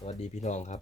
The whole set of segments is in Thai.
สวัสดีพี่น้องครับ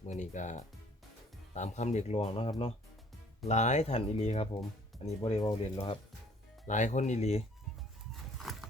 เมื่อนี้ก็ตามคำเรียกร้องเนาะครับเนาะหลายท่านอีหลีครับ ผม อันนี้บริวารเรียนแล้วครับ หลายคนอีหลี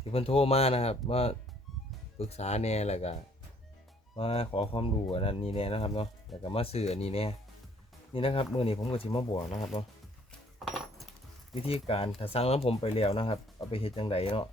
ที่เพิ่นโทรมานะครับ ว่าปรึกษาแน่แล้วก็มาขอความรู้อันนั้นนี่แน่นะครับเนาะแล้วก็มาซื้ออันนี้แน่นี่นะครับเมื่อนี้ผมก็สิมาบอกนะครับเนาะวิธีการถ้าสั่งน้ำผมไปแล้วนะครับ เอาไปเฮ็ดจังไดเนาะ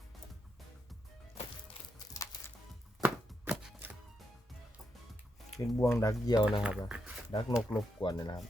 เป็นบ่วงดักเหยี่ยวนะครับนะดักนกรบกวนนะครับ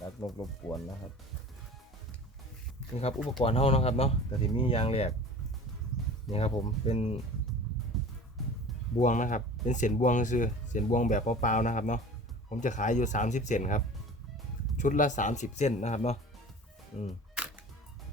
ดักนกรบกวนนะครับนี่ครับอุปกรณ์เท่านะครับเนาะแต่ที่มียางแรกนี่ครับผมเป็นบ่วงนะครับ เป็นเสียนบ่วงซื้อเสียนบ่วงแบบเปล่าๆนะครับเนาะผมจะขายอยู่ 30เซนครับ ชุดละ 30 เส้นนะครับเนาะอืม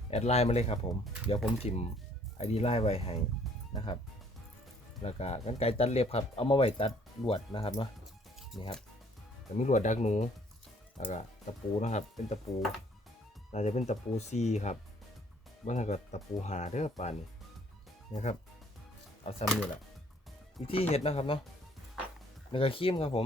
แอดไลน์มาเลยครับผม เดี๋ยวผมพิมพ์ไอดีไลน์ไว้ให้นะครับ แล้วก็กันไกตัดเล็บครับ เอามาไว้ตัด ลวดนะครับเนาะนี่ครับจะมีลวดดักหนูแล้วก็ตะปูนะครับ เป็นตะปูน่าจะเป็นตะปูซีครับว่าถ้าก็ตะปูหาเด้อป่านนี้นะครับ เอาซ้ำนี่แหละวิธีเห็ดนะครับเนาะแล้วก็ครีมครับผม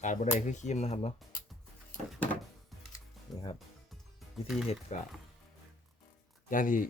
ขาดบ่ได้คือครีมนะครับเนาะนี่ครับ วิธีเห็ดก็อย่างที่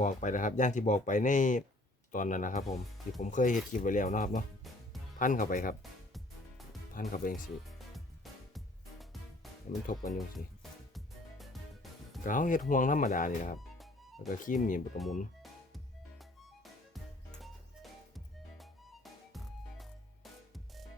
บอกไปนะครับ อย่างที่บอกไปในตอนนั้นนะครับ ผมที่ผมเคยเฮ็ดคลิปไว้แล้วนะครับเนาะ พันเข้าไปครับ พันเข้าไปองสิมันทบกันอยู่สิก็เอาเฮ็ดห่วงธรรมดานี่นะครับ แล้วก็ขี้มีนไปกระมุน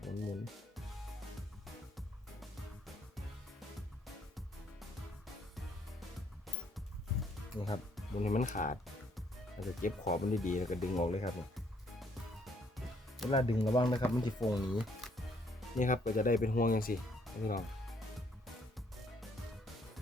หมุนหมุนนี่ครับหมุนให้มันขาดเราจะเก็บขอบมันดีๆแล้วก็ดึงออกเลยครับ เวลาดึงระวังนะครับ มันจะโฟงอย่างนี้นี่ครับก็จะได้เป็นห่วงอย่างสิพี่น้อง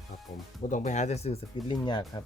ครับผมไม่ต้องไปหาจะซื้อสปิดลิงยากครับ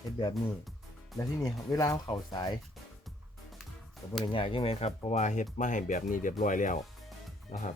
เฮ็ดแบบนี้ แล้วที่นี่เวลาเข่าสายก็บ่ได้ยากใช่ไหมครับเพราะว่าเฮ็ดมาให้แบบนี้เรียบร้อยแล้วนะครับ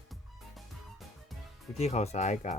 วิธีเข่าสายกะ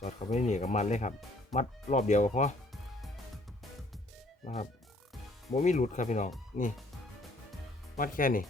สอดเข้าไปในนี่กับมัดเลยครับ มัดรอบเดียวก็พอนะครับบ่มีหลุดครับพี่น้องนี่วัดแค่นี้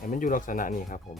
ให้มันอยู่ลักษณะนี้ครับผม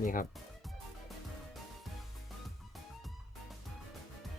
นี่ครับ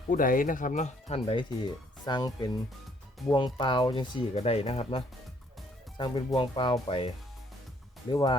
ผู้ใดนะครับเนาะท่านใดที่สร้างเป็นบวงเปล่าจังสี่ก็ได้นะครับเนาะสร้างเป็นบวงเปล่าไป หรือว่า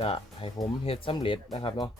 จะให้ผมเฮ็ดสำเร็จนะครับเนาะ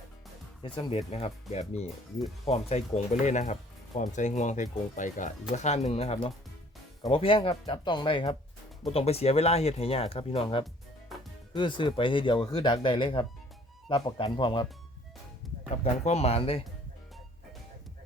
เฮ็ดสำเร็จนะครับ แบบนี้หรือพร้อมใส่กงไปเลยนะครับพร้อมใส่ห่วงใส่กงไปก็อีกราคาหนึ่งนะครับเนาะก็บ่แพงครับจับต้องได้ครับบ่ต้องไปเสียเวลาเฮ็ดให้ยากครับพี่น้องครับ คือซื้อไปทีเดียวก็คือดักได้เลยครับ รับประกันพร้อมครับรับประกันความหมานเลย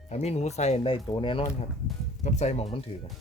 ถ้ามีหนูใส่ได้โตแน่นอนครับ กับใส่หมองมันถือกัน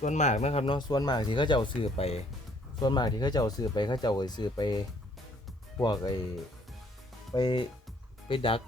ส่วนมากนะครับเนาะส่วนมากที่เขาจะเอาซื้อไป ส่วนมากที่เขาจะเอาซื้อไปเขาจะเอาไปซื้อไปพวกไอ้ไปไปดัก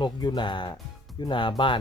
นกยูนาอยู่นาบ้าน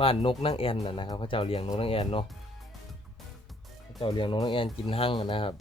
บ้านนกนางแอ่นนะนะครับพระเจ้าเลี้ยงนกนางแอนเนาะ เจ้าเลี้ยงนกนางแอนกินหั่งนะครับ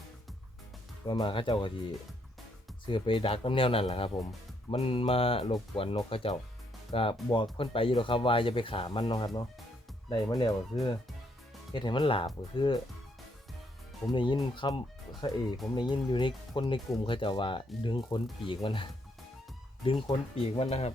ก็มาข้าเจ้าก็ทีซื้อไปดักน้ำแนวนั่นแหละครับ ผม มันมารบกวนนกข้าเจ้าก็บอกเพิ่นไปอยู่หรอกครับว่าจะไปขามันเนาะครับเนาะได้มาแล้วก็คือเฮ็ดให้มันหลาบก็คือ ผมได้ยินคำเขาเอผมได้ยินอยู่ในคนในกลุ่มเขาเจ้าว่า ดึงขนปีกมันนะดึงขนปีกมันนะครับ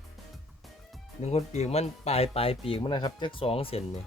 หนึ่งคนปีกมันปลายปลายปีกมันนะครับจักสองเซนเนี่ย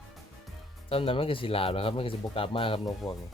ตอนนั้นมันก็สิลาบแล้วครับ มันก็สิบกลับมาครับนกพวกนี้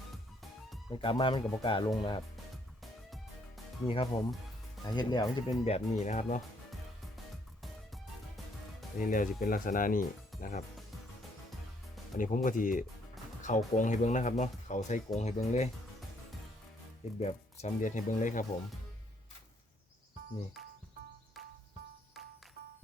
มันกลับมามันกับบกล้าลงนะครับ นี่ครับผมสาเหตุแล้วมันจะเป็นแบบนี้นะครับเนาะอันนี้แล้วจะเป็นลักษณะนี้นะครับ อันนี้ผมก็ที่เข่ากงให้เบิ้งนะครับเนาะ เข่าใส่กงให้เบิ้งเลยเป็นแบบสำเร็จให้เบิ้งเลยครับผม นี่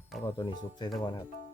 แล้วก็ตัวนี้ซุปใส่ตะกอนครับ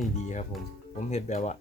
นี้ดีครับผม ผมเห็ดแบบว่า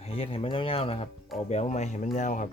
ให้เห็ดให้มันยาวๆนะครับ ออกแบบมาใหม่ให้มันยาวครับ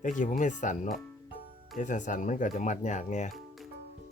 แต่กี้ผมเห็ดสันเนาะเห็ดสันๆมันก็จะมัดยากเนี่ย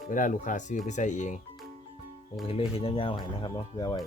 เวลาลูกค้าซื้อไปใส่เองผมก็นเลยเห็ดยาวๆให้นะครับเนาะเพื่อไว้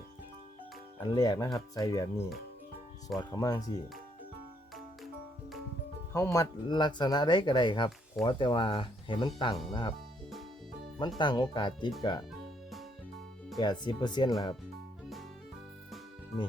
อันแรกนะครับ ใส่แบบนี้ สอดเข้ามาสิเขามัดลักษณะได้ก็ได้ครับ ขอแต่ว่าให้มันตั้งนะครับ มันตั้งโอกาสติดกะแปดสิบเปอร์เซ็นต์ล้วครับ นี่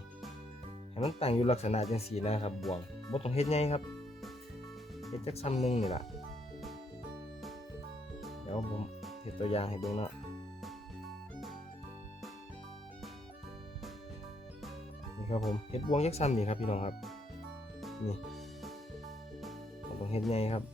ให้มันตั้งอยู่ลักษณะจังซี่นะครับบวงบ่ต้องเฮ็ดใหญ่ครับเฮ็ดจักซ้ำหนึงนี่ล่ะเดี๋ยวผมเฮ็ดตัวอย่างให้เบิ่งเนาะนี่ครับผมเฮ็ดบวงจักซ้ำนี่ครับพี่น้องครับนี่บ่ต้องเฮ็ดใหญ่ครับ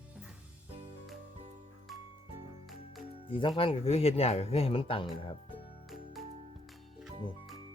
ที่สำคัญก็คือเฮ็ดยากก็คือให้มันตั้งนะครับ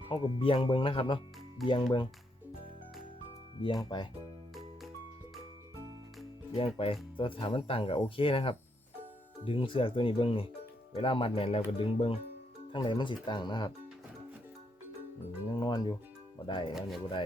เฮาก็เบียงเบิงนะครับเนาะเบียงเบิงเบี่ยงไปเบี่ยงไปตัวถามมันตั้งกับโอเคนะครับ ดึงเสือกตัวนี้เบิ้งนี่เวลามัดแม่นแล้วก็ดึงเบิ้งทั้งไหนมันสิตั้งนะครับนี่งนอนอยู่บ่ได้แล้วเนี่ยบ่ได้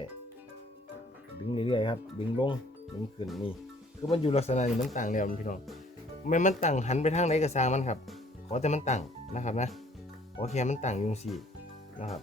ดึงเรื่อยๆครับ ดึงลงดึงขึ้นนี่คือมันอยู่ลักษณะนี้มันตั้งแล้วพี่น้องแม่มันตั้งหันไปทางไหนก็สร้างมันครับ ขอแต่มันตั้งนะครับนะขอแค่มันตั้งอยุงสี่นะครับ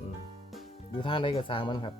อืมอยู่ทางใดก็สร้างมันครับ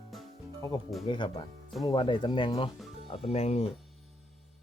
เขาก็ปลูกเลยครับบัดสมมุติว่าได้ตำแหน่งเนาะเอาตำแหน่งนี้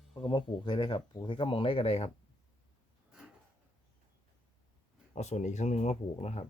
เขาก็มาปลูกใส่เลยครับปลูกใส่ก็มองได้ก็ได้ครับเอาส่วนอีกทั้งหนึ่งมาปลูกนะครับ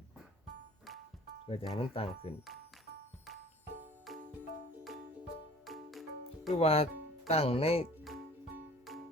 เพื่อจะให้มันต่างขึ้นคือว่าตั้งใน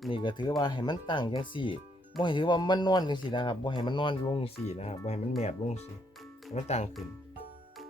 นี่ก็ถือว่าให้มันตั้งจังสี่บ่ให้ถือว่ามันนอนจังสี่นะครับบ่ให้มันนอนลงสี่นะครับบ่ให้มันแมบลงจังสี่ให้มันตั้งขึ้น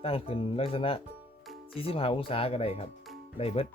ตั้งขึ้นลักษณะ 45 องศาก็ได้ครับ ได้เบิด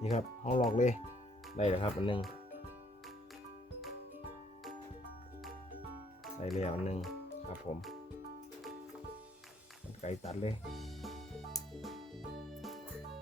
นี่ครับห้องหลอกเลย ได้แล้วครับอันหนึงได้แล้วอันหนึงครับผมมันไก่ตัดเลย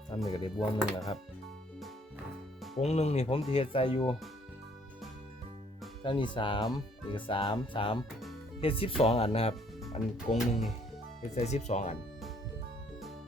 ทำหนึ่งก็ได้บวงหนึ่งนะครับวงหนึ่งนี่ผมเทใส่อยู่ด้านนี้สามอีกสามสามเฮ็ดสิบสองอันนะครับ อันกงหนึ่งนี่ เฮ็ดใส่สิบสองอัน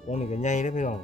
วงนี้ก็ใหญ่เด้อพี่น้อง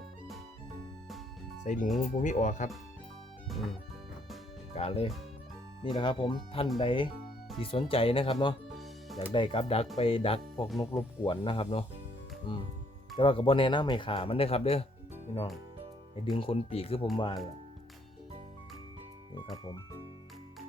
ใส่หนูบ่มีออกครับ อืมกาเลย นี่แหละครับผมท่านใดที่สนใจนะครับเนาะอยากได้กับดักไปดักพวกนกรบกวนนะครับเนาะอืมแต่ว่ากับบอแนะนำให้ขามันเด้อครับเด้อพี่น้องให้ดึงคนปีกคือผมว่าล่ะนี่ครับผม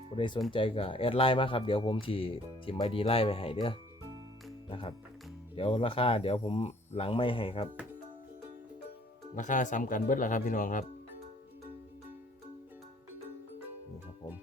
ผู้ใดสนใจก็แอดไลน์มาครับ เดี๋ยวผมสิสิไอดีไล่ไปให้เด้อนะครับเดี๋ยวราคาเดี๋ยวผมหลังไม่ให้ครับ ราคาซ้ำกันเบิดแล้วครับพี่น้องครับนี่ครับผม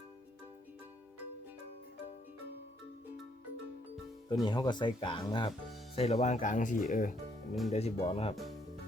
ตัวนี้เขาก็ใส่กลางนะครับ ใส่ระหว่างกลางสิเอออันนี้เดี๋ยวสิบอกนะครับ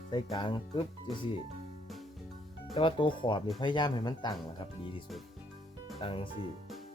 ใส่กลางปึ๊บจังสิแต่ว่าตัวขอบนี่พยายามให้มันตั้งนะครับ ดีที่สุด ตั้งสี่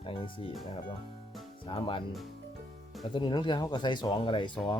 ตั้งสี่นะครับเนาะสามอันแล้วตัวนี้ทั้งเทือเขาก็ใส่สองก็ได้สอง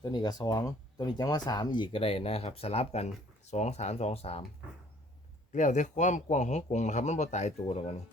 ตัวนี้ก็สองตัวนี้จังว่าสามอีกก็ได้นะครับ สลับกันสองสามสองสามแล้วแต่ความกว้างของกงนะครับ มันบ่ตายตัวหรอกอันนี้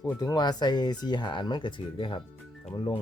พูดถึงว่าใส่สีหาอันมันก็ถือด้วยครับ แต่มันลง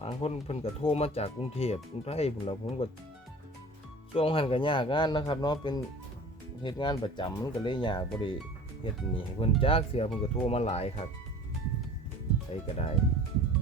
บางคนเพิ่นก็โทรมาจากกรุงเทพกรุงไทยพุ่นแล้วผมก็ ช่วงหันก็ยากงานนะครับเนาะเป็นเฮ็ดงานประจำมันก็เลยยากบ่ได้เฮ็ดนี่ให้เพิ่นจักเสียเพิ่นก็โทรมาหลายครับใช้ก็ได้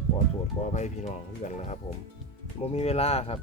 ขอโทษขออภัยพี่น้องคือกันนะครับ ผมบ่มีเวลาครับ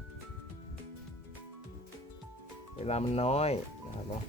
เวลามันน้อยนะครับเนาะ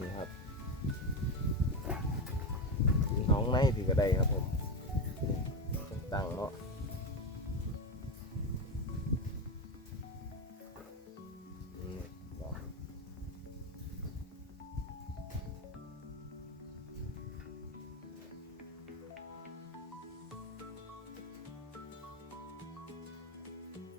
นี่ครับถึงท้องในถือก็ได้ครับผมตั้งเนาะ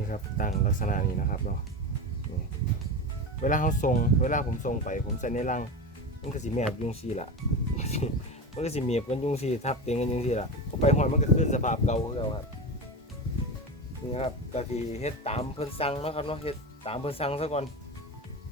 นี่ครับตั้งลักษณะนี้นะครับเนาะนี่เวลาเขาทรงเวลาผมทรงไป ผมใส่ในรังมันก็สิแมบยุงซีละมันก็สิเมียบกันยุงซีทับเตียงกันยุงซีละพอไปหอยมันก็ขึ้นสภาพเก่าคือเก่าครับนี่ครับก็ที่เฮ็ดตามเพิ่นสั่งนะครับเนาะเฮ็ดตามเพิ่นสั่งซะก่อน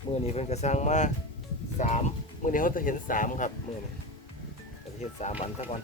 มื้อนี้เพิ่นก็สั่งมาสามมื้อนี้เขาจะเห็นสามครับมื้อนี้ก็สิเฮ็ดสามอันซะก่อน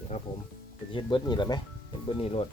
นะครับผมจะเฮ็ดเบิร์ดนี่แหละไหม บิร์ดนี่รถ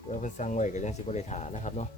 เพื่อเพิ่นสร้างไว้ก็ยังสิบ่ได้ถานะครับเนาะ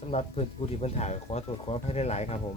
สำหรับเพิ่นผู้ที่เพิ่นถ่ายขอโทษขออภัยหลายๆครับผม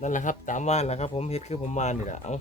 นั่นแหละครับตามว่านแหละครับ ผมเฮ็ดคือผมวานนี่แหละเอา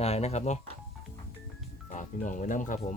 ง่ายๆนะครับเนาะฝากพี่น้องไว้นํครับผม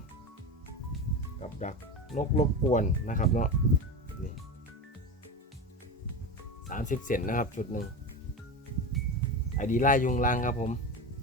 กับดักนกรบกวนนะครับเนาะนี่สามสิบเซนนะครับชุดหนึ่งไอดีไล่ยุงล่างครับผม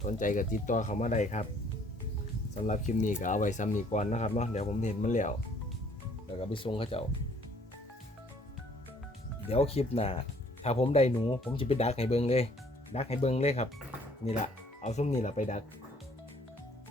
สนใจกับติดต่อเขามาได้ครับ สำหรับคลิปนี้ก็เอาไว้ซ้ำนี้ก่อนนะครับเนาะเดี๋ยวผมเห็นมันแล้วแล้วก็ไปส่งเขาเจ้า เดี๋ยวคลิปหน้าถ้าผมได้หนู ผมจะไปดักให้เบิงเลยดักให้เบิงเลยครับ นี่แหละเอาซุ้มนี่แหละไปดัก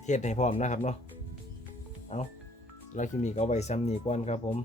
เทศให้พร้อมนะครับเนาะเอาเราคลิปนี้ก็เอาไว้ซ้ำนี้ก่อนครับ ผม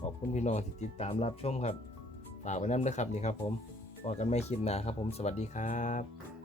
ขอบคุณพี่น้องที่ติดตามรับชมครับฝากไว้น้ำด้วยครับนี่ครับ ผมพอกันไม่คลิดหนาครับ ผมสวัสดีครับ